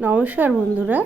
নমস্কার বন্ধুরা।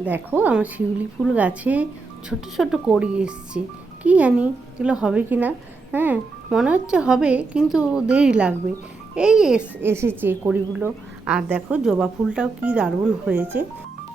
দেখো আমার শিউলি ফুল গাছে ছোট ছোট কড়ি এসছে। কি জানি, এগুলো হবে কি না হ্যাঁ মনে হচ্ছে হবে, কিন্তু দেরি লাগবে। এই এস- এসেছে কড়িগুলো। আর দেখো, জবা ফুলটাও কি দারুণ হয়েছে।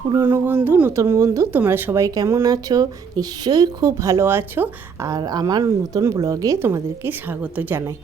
পুরনো বন্ধু, নতুন বন্ধু, তোমরা সবাই কেমন আছো? নিশ্চয়ই খুব ভালো আছো। আর আমার নতুন ব্লগে তোমাদেরকে স্বাগত জানাই।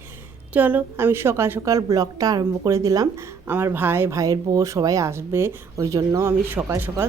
চলো, আমি সকাল সকাল ব্লগটা আরম্ভ করে দিলাম। আমার ভাই, ভাইয়ের বউ সবাই আসবে, ওই জন্য আমি সকাল সকাল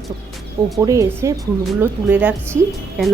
ওপরে এসে ফুলগুলো তুলে রাখছি। কেন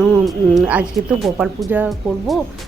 আজকে তো গোপাল পূজা করব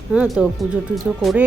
হ্যাঁ তো পুজো টুজো করে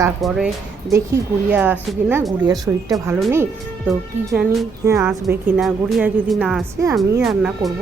তারপরে দেখি গুড়িয়া আসে কি না, গুড়িয়ার শরীরটা ভালো নেই, তো কি জানি হ্যাঁ আসবে কি না, গুড়িয়া যদি না আসে আমি রান্না করব।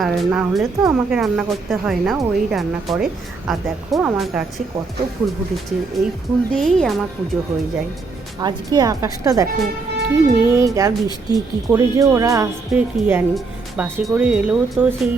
আর না হলে তো আমাকে রান্না করতে হয় না, ওই রান্না করে। আর দেখো আমার গাছে কত ফুল ফুটেছে, এই ফুল দিয়েই আমার পুজো হয়ে যায়। আজকে আকাশটা দেখো, কি মেঘ আর বৃষ্টি, কি করে যে ওরা আসবে কি জানি। বাসে করে এলেও তো সেই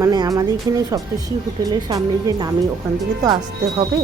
মানে আমাদের এখানে সপ্তর্ষি হোটেলের সামনে যে নামি, ওখান থেকে তো আসতে হবে।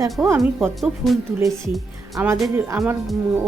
দেখো আমি কত ফুল তুলেছি। আমাদের, আমার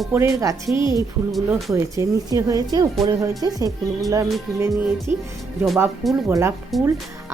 ওপরের গাছেই এই ফুলগুলো হয়েছে, নিচে হয়েছে, উপরে হয়েছে, সেই ফুলগুলো আমি তুলে নিয়েছি, জবা ফুল, গোলাপ ফুল,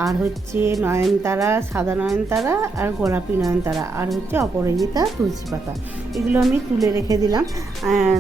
আর হচ্ছে নয়নতারা, সাদা নয়নতারা, আর গোলাপি নয়নতারা, আর হচ্ছে অপরাজিতা তুলসী পাতা। এগুলো আমি তুলে রেখে দিলাম।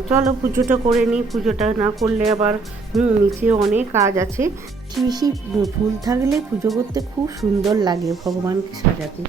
চলো পুজোটা করে নিই, পুজোটা না করলে আবার নিচে অনেক কাজ আছে। বেশি ফুল থাকলে পুজো করতে খুব সুন্দর লাগে ভগবানকে সাজাতে।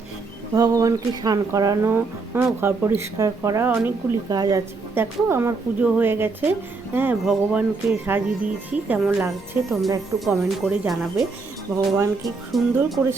ভগবানকে স্নান করানো হ্যাঁ, ঘর পরিষ্কার করা অনেকগুলি কাজ আছে। দেখো আমার পুজো হয়ে গেছে। হ্যাঁ ভগবানকে সাজিয়ে দিয়েছি। কেমন লাগছে তোমরা একটু কমেন্ট করে জানাবে। ভগবানকে সুন্দর করে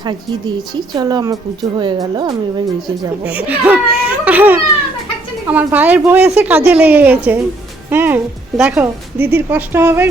সাজিয়ে দিয়েছি। চলো আমার পুজো হয়ে গেল। আমি এবার নিচে যাব। আমার ভাইয়ের বউ এসে কাজে লেগে গেছে। হ্যাঁ দেখো দিদির কষ্ট হবে।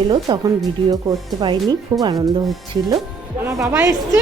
এলো তখন ভিডিও করতে পারিনি। খুব আনন্দ হচ্ছিল। আমার বাবা এসছে।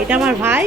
এটা আমার ভাই।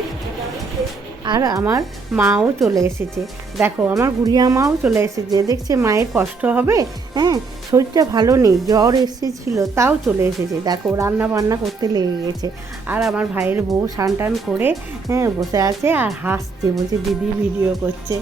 আর আমার মাও চলে এসেছে। দেখো, আমার গুড়িয়া মাও চলে এসেছে। দেখছে মায়ের কষ্ট হবে? হ্যাঁ শরীরটা ভালো নেই, জ্বর এসেছিল, তাও চলে এসেছে। দেখো রান্না বান্না করতে লেগে গেছে। আর আমার ভাইয়ের বউ স্নান টান করে হ্যাঁ বসে আছে আর হাসছে, বলছে, দিদি ভিডিও করছে।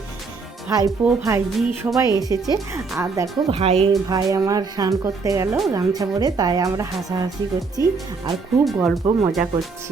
ভাইপো ভাইজি সবাই এসেছে। আর দেখো ভাই ভাই আমার স্নান করতে গেল গামছা পরে তাই আমরা হাসাহাসি করছি আর খুব গল্প মজা করছি।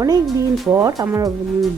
অনেক দিন পর আমার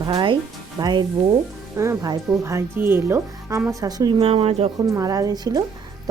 ভাই ভাইয়ের বউ হ্যাঁ, ভাইপো ভাইজি এলো। আমার শাশুড়ি মা মা যখন মারা গেছিল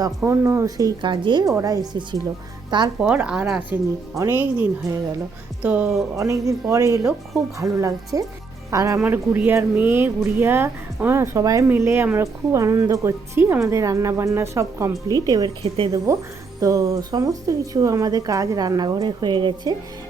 তখন সেই কাজে ওরা এসেছিল। তারপর আর আসেনি। অনেক দিন হয়ে গেল। তো অনেক দিন পরে এলো খুব ভালো লাগছে। আর আমার গুড়িয়ার মেয়ে, গুড়িয়া সবাই মিলে আমরা খুব আনন্দ করছি। আমাদের রান্না বান্না সব কমপ্লিট এবার খেতে দেবো। তো সমস্ত কিছু আমাদের কাজ রান্নাঘরে হয়ে গেছে।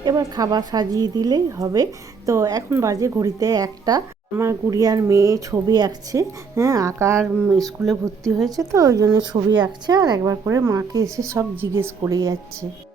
এবার খাবার সাজিয়ে দিলেই হবে। তো এখন বাজে ঘড়িতে একটা। আমার গুড়িয়ার মেয়ে ছবি আঁকছে। হ্যাঁ আঁকার স্কুলে ভর্তি হয়েছে তো, ওই জন্য ছবি আঁকছে আর একবার করে মাকে এসে সব জিজ্ঞেস করে যাচ্ছে।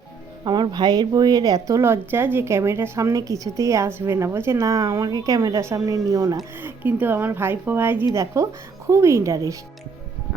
আমার ভাইয়ের বইয়ের এত লজ্জা যে ক্যামেরার সামনে কিছুতেই আসবে না। বলছে, না, আমাকে ক্যামেরার সামনে নিও না। কিন্তু আমার ভাইপো ভাইজি দেখো, খুব ইন্টারেস্ট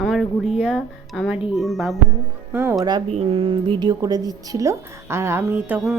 আমার গুড়িয়া, আমার বাবু হ্যাঁ ওরা ভিডিও করে দিচ্ছিল। আর আমি তখন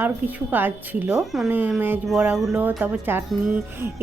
আর কিছু কাজ ছিল মানে ম্যাচ বড়াগুলো, তারপর চাটনি,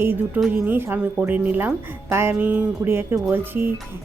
এই দুটো জিনিস আমি করে নিলাম। তাই আমি গুড়িয়াকে বলছি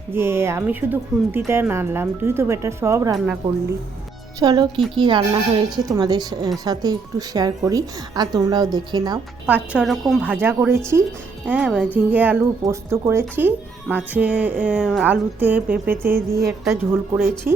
যে, আমি শুধু খুন্তিটা নাড়লাম, তুই তো বেটা সব রান্না করলি। চলো কি কি রান্না হয়েছে তোমাদের সাথে একটু শেয়ার করি আর তোমরাও দেখে নাও। পাঁচ ছ রকম ভাজা করেছি হ্যাঁ ঝিঙে আলু পোস্ত করেছি, মাছে আলুতে পেঁপেতে দিয়ে একটা ঝোল করেছি,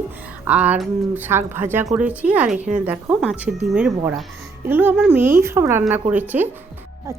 আর শাক ভাজা করেছি, আর এখানে দেখো মাছের ডিমের বড়া। এগুলো আমার মেয়েই সব রান্না করেছে।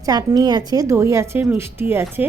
চাটনি আছে, দই আছে, মিষ্টি আছে।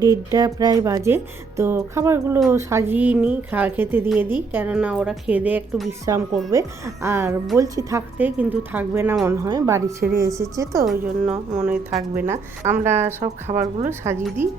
দেড়টা প্রায় বাজে, তো খাবারগুলো সাজিয়ে নিই, খা, খেতে দিয়ে দিই। কেননা ওরা খেয়ে দিয়ে একটু বিশ্রাম করবে। আর বলছি থাকতে, কিন্তু থাকবে না মনে হয়। বাড়ি ছেড়ে এসেছে তো, ওই জন্য মনে হয় থাকবে না। আমরা সব খাবারগুলো সাজিয়ে দিই।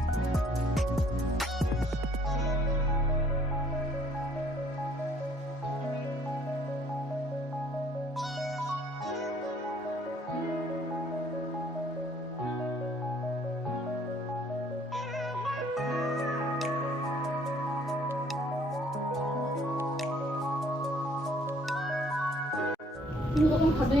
তুমি কখন খাবে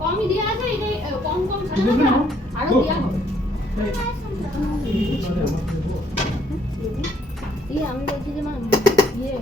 কমই দেওয়া আছে কম কম? আরও দেওয়া হবে ইয়ে আমি বলছি যে মা ইয়ে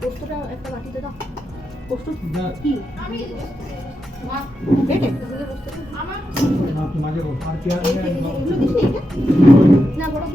পোস্তটা একটা বাটিতে দাও পোস্ত কি আমি নি বড়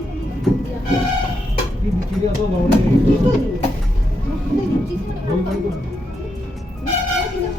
কি কি বিক্রি এত বড় কি করলি? বই বই করে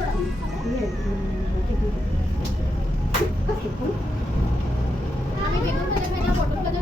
আমি বেগুন ভাজা না পটল ভাজা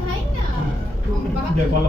খাই না না কলা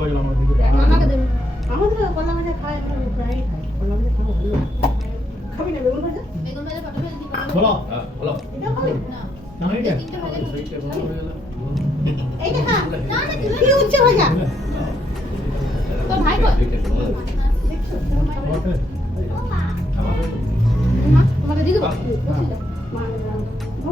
কলা প্রায় খাই কলা ভাজা খাওয়া ভালো খাবি না বেগুন ভাজা বেগুন ভাজা পটল ভাজা বলো বলো এটা খাবি না জানি কে তিনটে ভাজা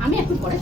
আমি একটু পরে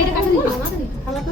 এটা কাছে দিও মামাকে দিও খালা তো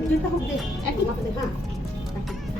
দুইটা হোক দে একটু মাথা দে হ্যাঁ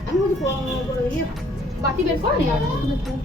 আমি বাটি বের কর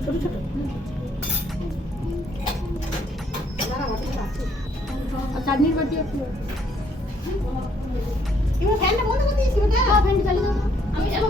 ছোট ছোট। চাটনির বাটি একটু এবার ফ্যানটা বন্ধ করে দিয়েছি বেটা ফ্যানটা চালিয়ে দাও আমি যাব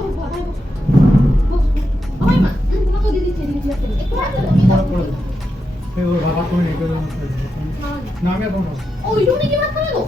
ওই মা তোমাকে দিয়ে দিচ্ছি দিয়ে আসেন। একটু বাবা করে নিয়ে গেল না আমি এখন ও ওইটুকুনি কি ভাত খাবে গো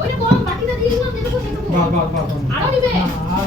ওইটা কম বাটিটা দিয়ে দিলাম যেটুকু সেটুকু বাস বাস বাস আরও দিবে? আর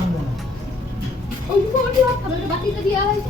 ওইটুকু বাটি ভাত খাবে ওটা বাটিটা দিয়ে হয়েছে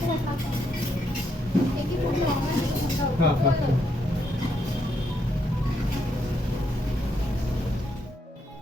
হ্যাঁ হ্যাঁ হ্যাঁ।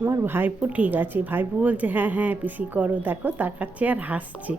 আমার ভাইপো ঠিক আছে। ভাইপো বলছে হ্যাঁ হ্যাঁ পিসি করো, দেখো তাকাচ্ছে আর হাসছে।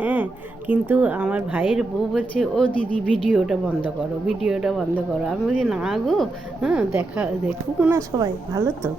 হ্যাঁ কিন্তু আমার ভাইয়ের বউ বলছে, ও দিদি, ভিডিওটা বন্ধ করো, ভিডিওটা বন্ধ করো। আমি বলছি, না গো হ্যাঁ দেখা, দেখুক না সবাই, ভালো তো?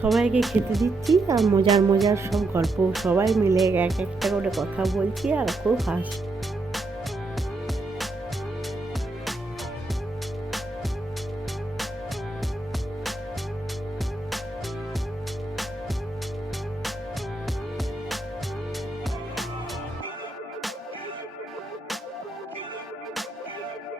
সবাইকে খেতে দিচ্ছি, আর মজার মজার সব গল্প, সবাই মিলে এক একটা করে কথা বলছি, আর খুব হাস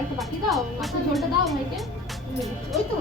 একটা বাটি দাও মাছের ঝোলটা দাও ভাইকে। ওই তো।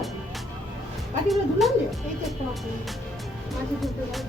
বাটি বাটিগুলো ধুলাম যে এই তো একটা। মাছের ঝোলটা দাও।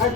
আর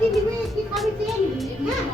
কি দিবে? খাবি চেয়ে নিবি হ্যাঁ।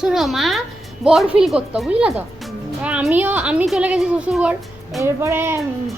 শোনো মা বর ফিল করতো বুঝলে তো? আমিও আমি চলে গেছি শ্বশুর ঘর এরপরে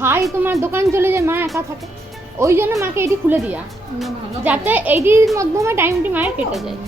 ভাই তোমার দোকান চলে যায় মা একা থাকে। ওই জন্য মাকে এটি খুলে দিয়া। যাতে এইটির মাধ্যমে টাইমটি মায়ের কেটে যায়।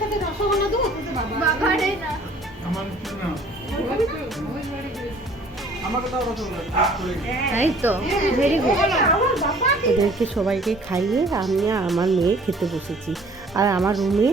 সাথে রসগোল্লা দেবো? বাবা আমার তাই তো? ভেরি গুড ওদেরকে সবাইকে খাইয়ে আমি আমার মেয়ে খেতে বসেছি। আর আমার রুমে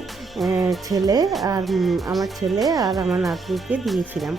ছেলে আর আমার ছেলে আর আমার নাতনিকে দিয়েছিলাম।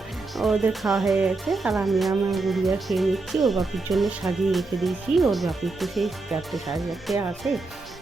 ওদের খাওয়া হয়ে গেছে আর আমি আমার গুড়িয়া খেয়ে নিচ্ছি। ওর বাপির জন্য সাজিয়ে রেখে দিয়েছি। ওর বাপির তো সেই চারটে চারটে আসে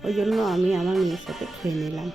ওই জন্য আমি আমার মেয়ের সাথে খেয়ে নিলাম।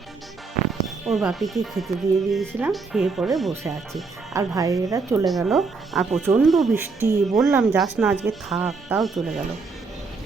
ওর বাপিকে খেতে দিয়ে দিয়েছিলাম, খেয়ে পরে বসে আছি। আর ভাইয়েরা চলে গেল। আর প্রচণ্ড বৃষ্টি, বললাম, যাস না, আজকে থাক তাও চলে গেল।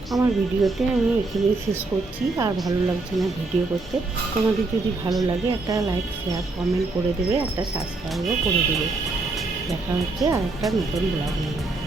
আমার ভিডিওতে আমি এখানেই শেষ করছি। আর ভালো লাগছে না ভিডিও করতে, তোমাদের যদি ভালো লাগে, একটা লাইক শেয়ার কমেন্ট করে দেবে, একটা সাবস্ক্রাইবও করে দেবে। দেখা হচ্ছে আর একটা নতুন ব্লগ নিয়ে।